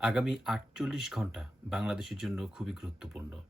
আগামী আটচল্লিশ ঘণ্টা বাংলাদেশের জন্য খুবই গুরুত্বপূর্ণ।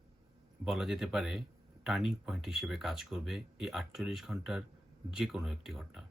বলা যেতে পারে, টার্নিং পয়েন্ট হিসেবে কাজ করবে এই আটচল্লিশ ঘণ্টার যে কোনো একটি ঘটনা।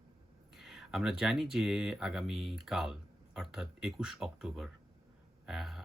আমরা জানি যে আগামী কাল, অর্থাৎ একুশ অক্টোবর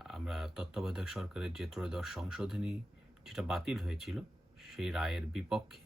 আমরা তত্ত্বাবধায়ক সরকারের যে ত্রয়োদশ সংশোধনী যেটা বাতিল হয়েছিল, সেই রায়ের বিপক্ষে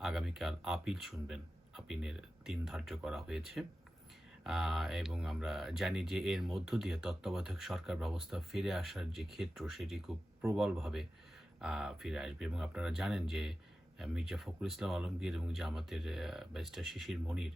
আগামীকাল আপিল শুনবেন। আপিলের দিন ধার্য করা হয়েছে। এবং আমরা জানি যে এর মধ্য দিয়ে তত্ত্বাবধায়ক সরকার ব্যবস্থা ফিরে আসার যে ক্ষেত্র সেটি খুব প্রবলভাবে ফিরে আসবে। এবং আপনারা জানেন যে মির্জা ফখরুল ইসলাম আলমগীর এবং জামাতের ব্যারিস্টার শিশির মনির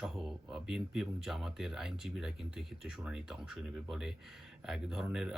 সহ বিএনপি এবং জামাতের আইনজীবীরা কিন্তু এক্ষেত্রে শুনানিতে অংশ নেবে বলে এক ধরনের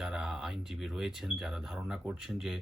যারা আইনজীবী রয়েছেন, যারা ধারণা করছেন যে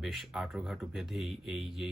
বেশ আটোঘাটো বেঁধেই এই যে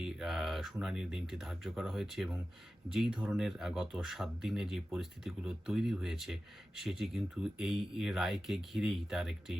শুনানির দিনটি ধার্য করা হয়েছে এবং যেই ধরনের গত সাত দিনে যে পরিস্থিতিগুলো তৈরি হয়েছে, সেটি কিন্তু এই এই রায়কে ঘিরেই তার একটি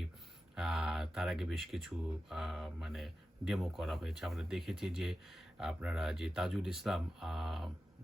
তার আগে বেশ কিছু মানে ডেমো করা হয়েছে। আমরা দেখেছি যে আপনারা যে তাজুল ইসলাম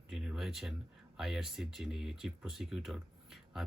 যিনি রয়েছেন আইআরসির যিনি চিফ প্রসিকিউটর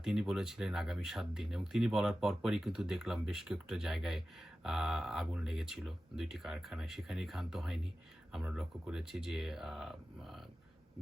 তিনি বলেছিলেন আগামী সাত দিন এবং তিনি বলার পরপরই কিন্তু দেখলাম বেশ কয়েকটা জায়গায় আগুন লেগেছিল, দুইটি কারখানায়। সেখানেই ক্ষান্ত হয়নি। আমরা লক্ষ্য করেছি যে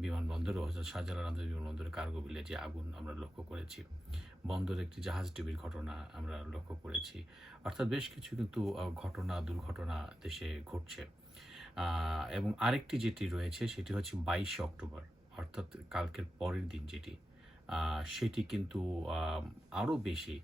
বিমানবন্দরও অর্থাৎ শাহজালাল আন্তর্জাতিক বিমানবন্দরে কার্গো ভিলেজে আগুন আমরা লক্ষ্য করেছি। বন্দরে একটি জাহাজ ডুবির ঘটনা আমরা লক্ষ্য করেছি। অর্থাৎ বেশ কিছু কিন্তু ঘটনা, দুর্ঘটনা দেশে ঘটছে। এবং আরেকটি যেটি রয়েছে, সেটি হচ্ছে বাইশে অক্টোবর, অর্থাৎ কালকের পরের দিন যেটি। সেটি কিন্তু আরও বেশি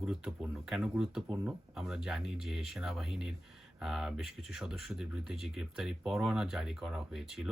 গুরুত্বপূর্ণ। কেন গুরুত্বপূর্ণ? আমরা জানি যে সেনাবাহিনীর বেশ কিছু সদস্যদের বিরুদ্ধে যে গ্রেপ্তারি পরোয়ানা জারি করা হয়েছিল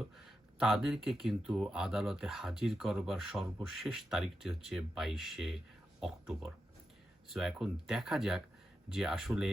তাদেরকে কিন্তু আদালতে হাজির করবার সর্বশেষ তারিখটি হচ্ছে বাইশে অক্টোবর। সো এখন দেখা যাক যে আসলে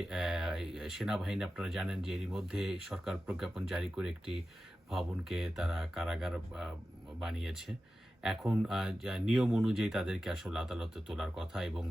সেনাবাহিনী আপনারা জানেন যে এরই মধ্যে সরকার প্রজ্ঞাপন জারি করে একটি ভবনকে তারা কারাগার বানিয়েছে। এখন নিয়ম অনুযায়ী তাদেরকে আসলে আদালতে তোলার কথা এবং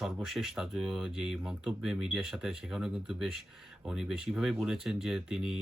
সর্বশেষ তাদের যেই মন্তব্যে মিডিয়ার সাথে সেখানেও কিন্তু বেশ, উনি বেশিভাবেই বলেছেন যে তিনি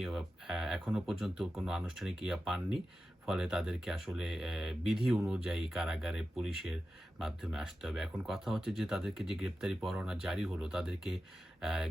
এখনও পর্যন্ত কোনো আনুষ্ঠানিক ইয়া পাননি। ফলে তাদেরকে আসলে বিধি অনুযায়ী কারাগারে পুলিশের মাধ্যমে আসতে হবে। এখন কথা হচ্ছে যে তাদেরকে যে গ্রেপ্তারি পরোয়ানা জারি হলো, তাদেরকে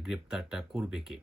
গ্রেপ্তারটা করবে কে?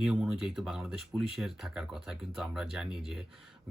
নিয়ম অনুযায়ী তো বাংলাদেশ পুলিশের থাকার কথা, কিন্তু আমরা জানি যে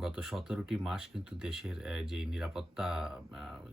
গত সতেরোটি মাস কিন্তু দেশের যে নিরাপত্তা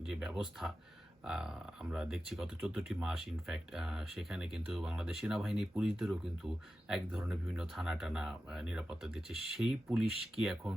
যে ব্যবস্থা আমরা দেখছি গত চোদ্দটি মাস ইনফ্যাক্ট সেখানে কিন্তু বাংলাদেশ সেনাবাহিনী, পুলিশদেরও কিন্তু এক ধরনের বিভিন্ন থানা টানা নিরাপত্তা দিচ্ছে। সেই পুলিশ কি এখন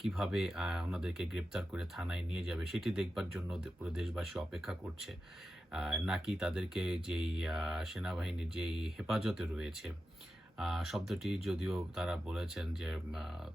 কীভাবে ওনাদেরকে গ্রেপ্তার করে থানায় নিয়ে যাবে সেটি দেখবার জন্য পুরো দেশবাসী অপেক্ষা করছে। নাকি তাদেরকে যেই সেনাবাহিনীর যেই হেফাজতে রয়েছে শব্দটি যদিও তারা বলেছেন যে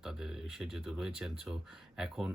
তাদের সে যেহেতু রয়েছেন সো এখন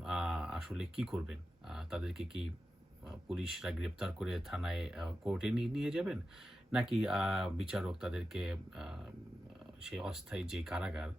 আসলে কি করবেন? তাদেরকে কি পুলিশরা গ্রেপ্তার করে থানায় কোর্টে নিয়ে যাবেন? নাকি বিচারক তাদেরকে সেই অস্থায়ী যে কারাগার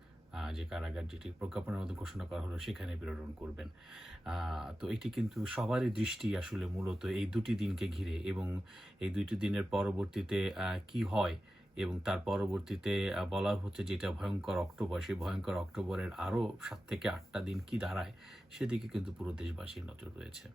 যে কারাগার যেটি প্রজ্ঞাপনের মধ্যে ঘোষণা করা হলো, সেখানে প্রেরণ করবেন। তো এটি কিন্তু সবারই দৃষ্টি আসলে মূলত এই দুটি দিনকে ঘিরে এবং এই দুটি দিনের পরবর্তীতে কি হয়? এবং তার পরবর্তীতে বলা হচ্ছে যেটা ভয়ঙ্কর অক্টোবর। সেই ভয়ঙ্কর অক্টোবরের আরও সাত থেকে আটটা দিন কি দাঁড়ায়, সেদিকে কিন্তু পুরো দেশবাসীর নজর রয়েছে।